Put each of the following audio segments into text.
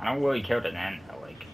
I don't really care to end. Like,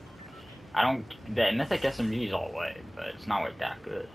I don't. The mythic SMG is all the way, but it's not like that good.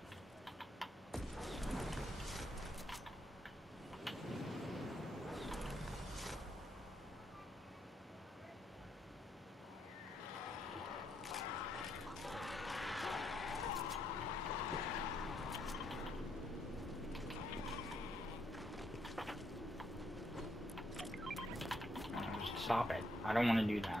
Stop it. I don't want to do that.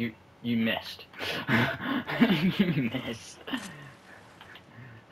You you missed. you missed.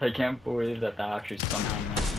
I can't believe that that actually somehow missed.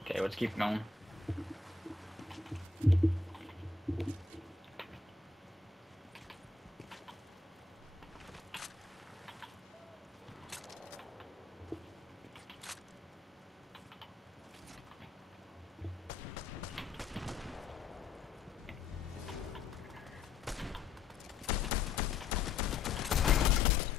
Okay, let's keep going.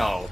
Oh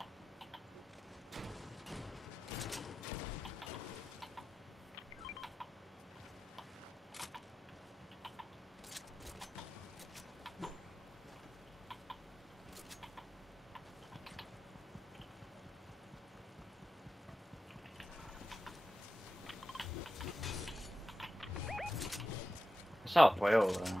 there. Uh.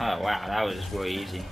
Oh wow, that was way easy.